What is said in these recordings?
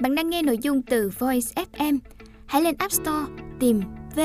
Bạn đang nghe nội dung từ Voice FM. Hãy lên App Store, tìm V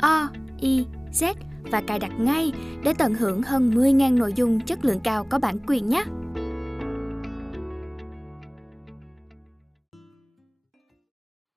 O I Z và cài đặt ngay để tận hưởng hơn 10.000 nội dung chất lượng cao có bản quyền nhé.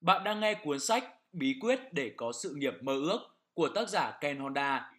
Bạn đang nghe cuốn sách Bí quyết để có sự nghiệp mơ ước của tác giả Ken Honda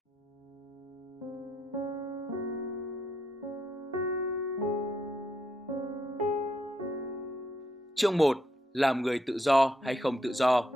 Chương 1. Làm người tự do hay không tự do?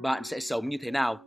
Bạn sẽ sống như thế nào?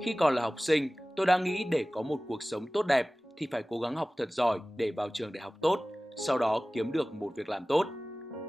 Khi còn là học sinh, tôi đã nghĩ để có một cuộc sống tốt đẹp thì phải cố gắng học thật giỏi để vào trường đại học tốt, sau đó kiếm được một việc làm tốt.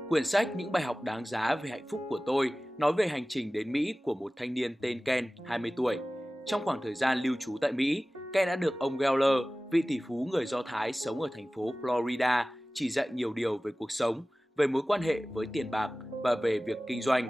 Quyển sách Những bài học đáng giá về hạnh phúc của tôi nói về hành trình đến Mỹ của một thanh niên tên Ken, 20 tuổi. Trong khoảng thời gian lưu trú tại Mỹ, Ken đã được ông Geller, vị tỷ phú người Do Thái sống ở thành phố Florida, chỉ dạy nhiều điều về cuộc sống về mối quan hệ với tiền bạc và về việc kinh doanh.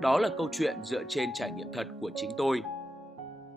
Đó là câu chuyện dựa trên trải nghiệm thật của chính tôi.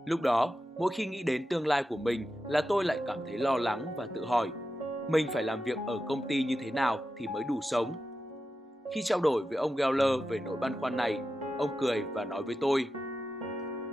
Lúc đó, mỗi khi nghĩ đến tương lai của mình là tôi lại cảm thấy lo lắng và tự hỏi mình phải làm việc ở công ty như thế nào thì mới đủ sống. Khi trao đổi với ông Geller về nỗi băn khoăn này, ông cười và nói với tôi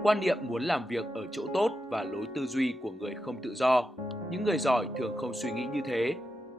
Quan niệm muốn làm việc ở chỗ tốt và lối tư duy của người không tự do. Những người giỏi thường không suy nghĩ như thế.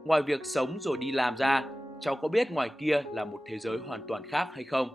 Ngoài việc sống rồi đi làm ra, cháu có biết ngoài kia là một thế giới hoàn toàn khác hay không?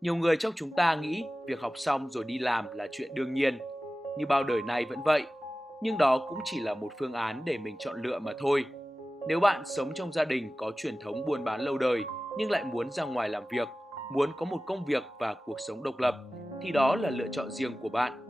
Nhiều người trong chúng ta nghĩ việc học xong rồi đi làm là chuyện đương nhiên, như bao đời này vẫn vậy, nhưng đó cũng chỉ là một phương án để mình chọn lựa mà thôi. Nếu bạn sống trong gia đình có truyền thống buôn bán lâu đời nhưng lại muốn ra ngoài làm việc, muốn có một công việc và cuộc sống độc lập thì đó là lựa chọn riêng của bạn.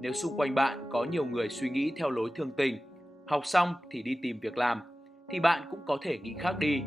Nếu xung quanh bạn có nhiều người suy nghĩ theo lối thương tình, học xong thì đi tìm việc làm thì bạn cũng có thể nghĩ khác đi.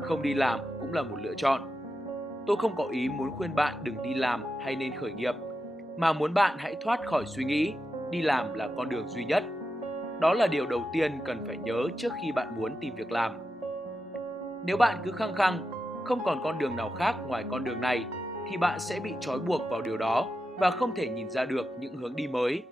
Không đi làm cũng là một lựa chọn. Tôi không có ý muốn khuyên bạn đừng đi làm hay nên khởi nghiệp, mà muốn bạn hãy thoát khỏi suy nghĩ đi làm là con đường duy nhất. Đó là điều đầu tiên cần phải nhớ trước khi bạn muốn tìm việc làm. Nếu bạn cứ khăng khăng, không còn con đường nào khác ngoài con đường này, thì bạn sẽ bị trói buộc vào điều đó và không thể nhìn ra được những hướng đi mới.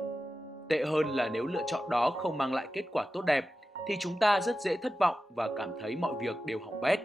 Tệ hơn là nếu lựa chọn đó không mang lại kết quả tốt đẹp thì chúng ta rất dễ thất vọng và cảm thấy mọi việc đều hỏng bét.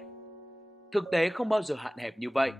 Thực tế không bao giờ hạn hẹp như vậy.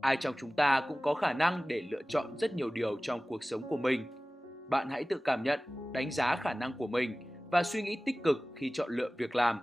Ai trong chúng ta cũng có khả năng để lựa chọn rất nhiều điều trong cuộc sống của mình. Bạn hãy tự cảm nhận, đánh giá khả năng của mình và suy nghĩ tích cực khi chọn lựa việc làm.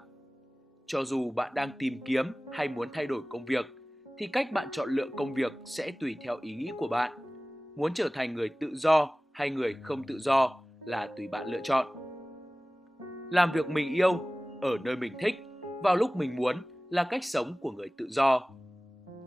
Cho dù bạn đang tìm kiếm hay muốn thay đổi công việc, thì cách bạn chọn lựa công việc sẽ tùy theo ý nghĩ của bạn. Muốn trở thành người tự do hay người không tự do là tùy bạn lựa chọn làm việc mình yêu ở nơi mình thích vào lúc mình muốn là cách sống của người tự do.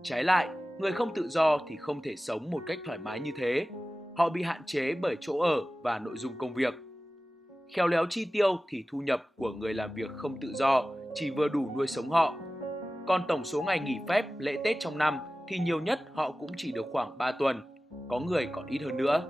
Trái lại, người không tự do thì không thể sống một cách thoải mái như thế. Họ bị hạn chế bởi chỗ ở và nội dung công việc. Khéo léo chi tiêu thì thu nhập của người làm việc không tự do chỉ vừa đủ nuôi sống họ. Còn tổng số ngày nghỉ phép, lễ tết trong năm thì nhiều nhất họ cũng chỉ được khoảng 3 tuần, có người còn ít hơn nữa.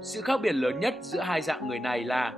Sự khác biệt lớn nhất giữa hai dạng người này là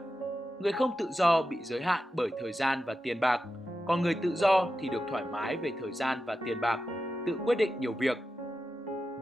người không tự do bị giới hạn bởi thời gian và tiền bạc, còn người tự do thì được thoải mái về thời gian và tiền bạc, tự quyết định nhiều việc.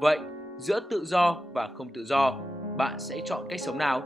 Vậy, giữa tự do và không tự do, bạn sẽ chọn cách sống nào?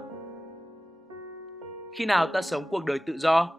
Khi nào ta sống cuộc đời tự do?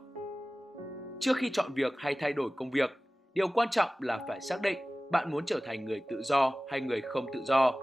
Trước khi chọn việc hay thay đổi công việc, điều quan trọng là phải xác định bạn muốn trở thành người tự do hay người không tự do.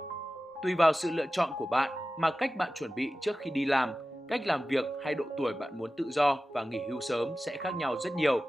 Tùy vào sự lựa chọn của bạn mà cách bạn chuẩn bị trước khi đi làm cách làm việc hay độ tuổi bạn muốn tự do và nghỉ hưu sớm sẽ khác nhau rất nhiều.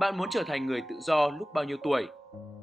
Bạn muốn trở thành người tự do lúc bao nhiêu tuổi?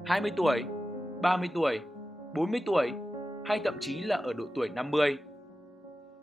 20 tuổi, 30 tuổi, 40 tuổi hay thậm chí là ở độ tuổi 50?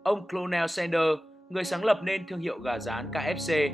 Ông Colonel Sanders, người sáng lập nên thương hiệu gà rán KFC,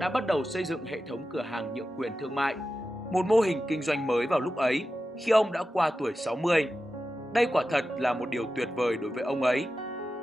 đã bắt đầu xây dựng hệ thống cửa hàng nhượng quyền thương mại, một mô hình kinh doanh mới vào lúc ấy khi ông đã qua tuổi 60. Đây quả thật là một điều tuyệt vời đối với ông ấy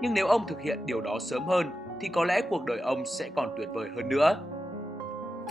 nhưng nếu ông thực hiện điều đó sớm hơn thì có lẽ cuộc đời ông sẽ còn tuyệt vời hơn nữa.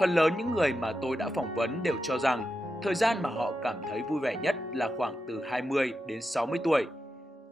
Phần lớn những người mà tôi đã phỏng vấn đều cho rằng thời gian mà họ cảm thấy vui vẻ nhất là khoảng từ 20 đến 60 tuổi.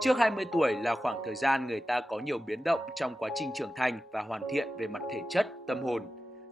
Trước 20 tuổi là khoảng thời gian người ta có nhiều biến động trong quá trình trưởng thành và hoàn thiện về mặt thể chất, tâm hồn.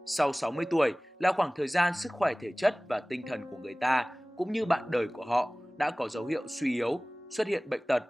Sau 60 tuổi là khoảng thời gian sức khỏe thể chất và tinh thần của người ta cũng như bạn đời của họ đã có dấu hiệu suy yếu, xuất hiện bệnh tật,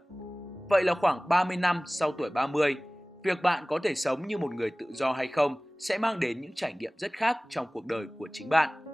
Vậy là khoảng 30 năm sau tuổi 30, việc bạn có thể sống như một người tự do hay không sẽ mang đến những trải nghiệm rất khác trong cuộc đời của chính bạn.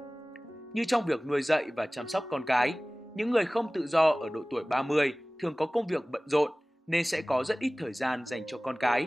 Như trong việc nuôi dạy và chăm sóc con cái, những người không tự do ở độ tuổi 30 thường có công việc bận rộn nên sẽ có rất ít thời gian dành cho con cái.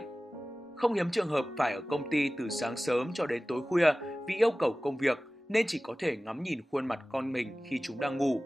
Không hiếm trường hợp phải ở công ty từ sáng sớm cho đến tối khuya vì yêu cầu công việc nên chỉ có thể ngắm nhìn khuôn mặt con mình khi chúng đang ngủ.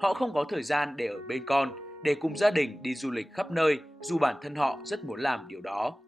Họ không có thời gian để ở bên con, để cùng gia đình đi du lịch khắp nơi dù bản thân họ rất muốn làm điều đó.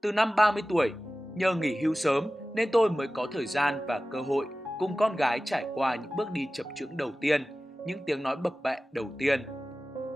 Từ năm 30 tuổi, nhờ nghỉ hưu sớm nên tôi mới có thời gian và cơ hội cùng con gái trải qua những bước đi chập chững đầu tiên, những tiếng nói bập bẹ đầu tiên.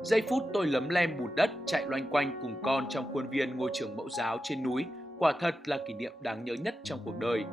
Giây phút tôi lấm lem bùn đất chạy loanh quanh cùng con trong khuôn viên ngôi trường mẫu giáo trên núi, quả thật là kỷ niệm đáng nhớ nhất trong cuộc đời.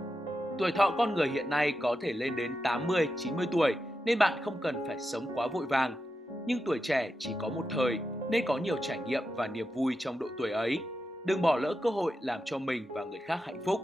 Tuổi thọ con người hiện nay có thể lên đến 80, 90 tuổi nên bạn không cần phải sống quá vội vàng. Nhưng tuổi trẻ chỉ có một thời nên có nhiều trải nghiệm và niềm vui trong độ tuổi ấy. Đừng bỏ lỡ cơ hội làm cho mình và người khác hạnh phúc.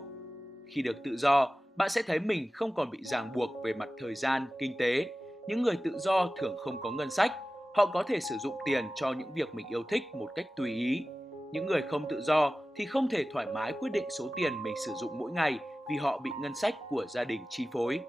Khi được tự do, bạn sẽ thấy mình không còn bị ràng buộc về mặt thời gian, kinh tế. Những người tự do thường không có ngân sách, họ có thể sử dụng tiền cho những việc mình yêu thích một cách tùy ý. Những người không tự do thì không thể thoải mái quyết định số tiền mình sử dụng mỗi ngày vì họ bị ngân sách của gia đình chi phối.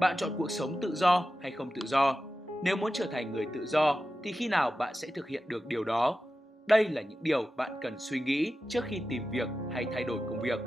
Bạn chọn cuộc sống tự do hay không tự do? Nếu muốn trở thành người tự do, thì khi nào bạn sẽ thực hiện được điều đó? Đây là những điều bạn cần suy nghĩ trước khi tìm việc hay thay đổi công việc.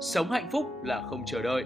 Sống hạnh phúc là không chờ đợi.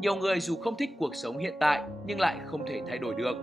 Nhiều người dù không thích cuộc sống hiện tại, nhưng lại không thể thay đổi được.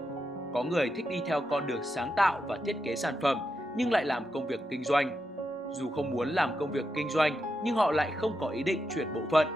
Có người thích đi theo con đường sáng tạo và thiết kế sản phẩm, nhưng lại làm công việc kinh doanh. Dù không muốn làm công việc kinh doanh, nhưng họ lại không có ý định chuyển bộ phận.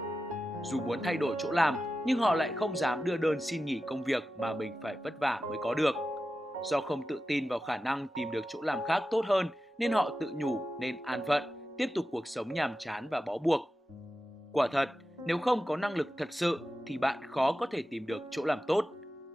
Dù muốn thay đổi chỗ làm nhưng họ lại không dám đưa đơn xin nghỉ công việc mà mình phải vất vả mới có được. Do không tự tin vào khả năng tìm được chỗ làm khác tốt hơn nên họ tự nhủ nên an phận, tiếp tục cuộc sống nhàm chán và bó buộc. Quả thật, nếu không có năng lực thật sự thì bạn khó có thể tìm được chỗ làm tốt.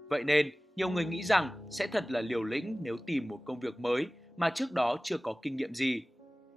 Vậy nên, nhiều người nghĩ rằng sẽ thật là liều lĩnh nếu tìm một công việc mới mà trước đó chưa có kinh nghiệm gì.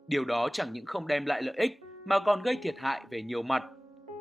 Điều đó chẳng những không đem lại lợi ích mà còn gây thiệt hại về nhiều mặt.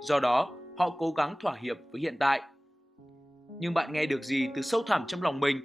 Do đó, họ cố gắng thỏa hiệp với hiện tại. Nhưng bạn nghe được gì từ sâu thẳm trong lòng mình?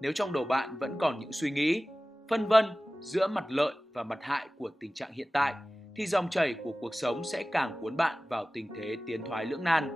Nếu trong đầu bạn vẫn còn những suy nghĩ, phân vân giữa mặt lợi và mặt hại của tình trạng hiện tại, thì dòng chảy của cuộc sống sẽ càng cuốn bạn vào tình thế tiến thoái lưỡng nan.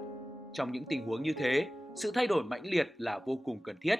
Trong những tình huống như thế, sự thay đổi mãnh liệt là vô cùng cần thiết.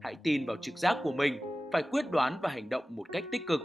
Hãy tin vào trực giác của mình, phải quyết đoán và hành động một cách tích cực.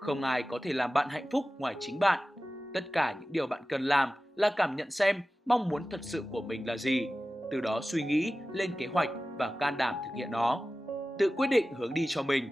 Không ai có thể làm bạn hạnh phúc ngoài chính bạn. Tất cả những điều bạn cần làm là cảm nhận xem mong muốn thật sự của mình là gì, từ đó suy nghĩ, lên kế hoạch và can đảm thực hiện nó. Tự quyết định hướng đi cho mình.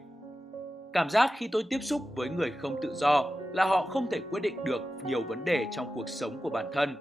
Cảm giác khi tôi tiếp xúc với người không tự do là họ không thể quyết định được nhiều vấn đề trong cuộc sống của bản thân.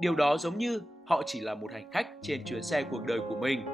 Điều đó giống như họ chỉ là một hành khách trên chuyến xe cuộc đời của mình.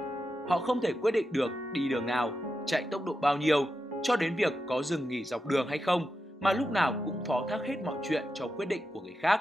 Họ không thể quyết định được đi đường nào, chạy tốc độ bao nhiêu, cho đến việc có dừng nghỉ dọc đường hay không, mà lúc nào cũng phó thác hết mọi chuyện cho quyết định của người khác.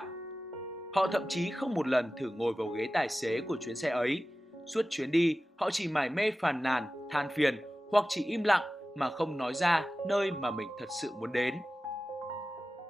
Họ thậm chí không một lần thử ngồi vào ghế tài xế của chuyến xe ấy. Suốt chuyến đi, họ chỉ mải mê phàn nàn, than phiền hoặc chỉ im lặng mà không nói ra nơi mà mình thật sự muốn đến.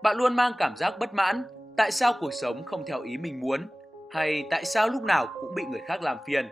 Bạn luôn mang cảm giác bất mãn, tại sao cuộc sống không theo ý mình muốn, hay tại sao lúc nào cũng bị người khác làm phiền,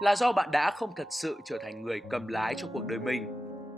là do bạn đã không thật sự trở thành người cầm lái cho cuộc đời mình.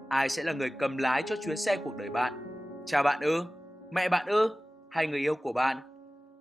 Ai sẽ là người cầm lái cho chuyến xe cuộc đời bạn? Cha bạn ư? Mẹ bạn ư? Hay người yêu của bạn?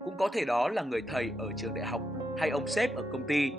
Cũng có thể đó là người thầy ở trường đại học hay ông sếp ở công ty.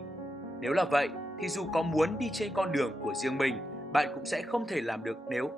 Nếu là vậy thì dù có muốn đi trên con đường của riêng mình, bạn cũng sẽ không thể làm được nếu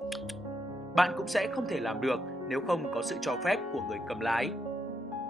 bạn cũng sẽ không thể làm được nếu không có sự cho phép của người cầm lái.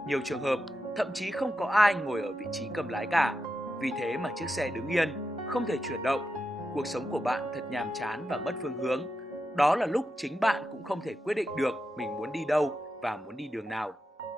Nhiều trường hợp, thậm chí không có ai ngồi ở vị trí cầm lái cả. Vì thế mà chiếc xe đứng yên, không thể chuyển động. Cuộc sống của bạn thật nhàm chán và mất phương hướng. Đó là lúc chính bạn cũng không thể quyết định được mình muốn đi đâu và muốn đi đường nào.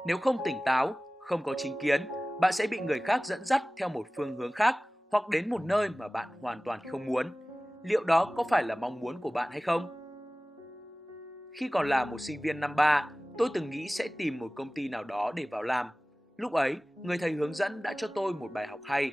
Nếu không tỉnh táo, không có chính kiến, bạn sẽ bị người khác dẫn dắt theo một phương hướng khác hoặc đến một nơi mà bạn hoàn toàn không muốn. Liệu đó có phải là mong muốn của bạn hay không? Khi còn là một sinh viên năm 3, tôi từng nghĩ sẽ tìm một công ty nào đó để vào làm. Lúc ấy, người thầy hướng dẫn đã cho tôi một bài học hay.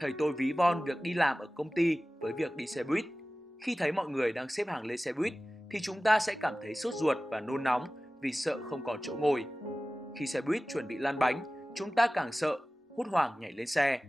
Thầy tôi ví von việc đi làm ở công ty với việc đi xe buýt. Khi thấy mọi người đang xếp hàng lên xe buýt, thì chúng ta sẽ cảm thấy sốt ruột và nôn nóng vì sợ không còn chỗ ngồi. Khi xe buýt chuẩn bị lan bánh, chúng ta càng sợ, hốt hoảng nhảy lên xe.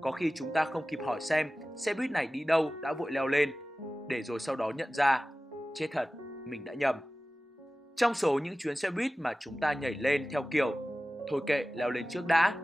Có khi chúng ta không kịp hỏi xem xe buýt này đi đâu đã vội leo lên, để rồi sau đó nhận ra, chết thật, mình đã nhầm. Trong số những chuyến xe buýt mà chúng ta nhảy lên theo kiểu thôi kệ leo lên trước đã.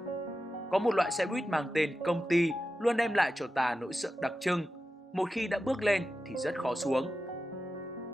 Có một loại xe buýt mang tên công ty luôn đem lại cho ta nỗi sợ đặc trưng. Một khi đã bước lên thì rất khó xuống.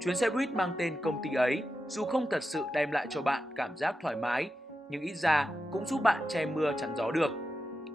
Chuyến xe buýt mang tên công ty ấy dù không thật sự đem lại cho bạn cảm giác thoải mái, nhưng ít ra cũng giúp bạn che mưa chắn gió được.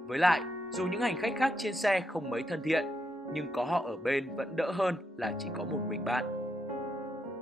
Với lại, dù những hành khách khác trên xe không mấy thân thiện, nhưng có họ ở bên vẫn đỡ hơn là chỉ có một mình bạn.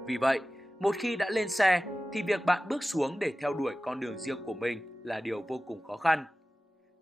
Vì vậy, một khi đã lên xe thì việc bạn bước xuống để theo đuổi con đường riêng của mình là điều vô cùng khó khăn.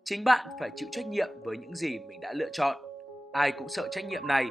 Chính bạn phải chịu trách nhiệm với những gì mình đã lựa chọn. Ai cũng sợ trách nhiệm này.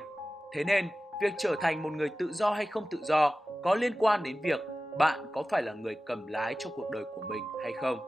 Thế nên, việc trở thành một người tự do hay không tự do có liên quan đến việc bạn có phải là người cầm lái cho cuộc đời của mình hay không.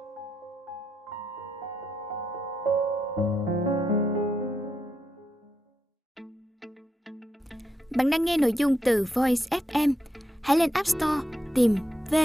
Bạn đang nghe nội dung từ Voice FM. Hãy lên App Store tìm V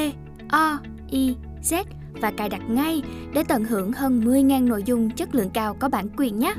O I Z và cài đặt ngay để tận hưởng hơn 10.000 nội dung chất lượng cao có bản quyền nhé.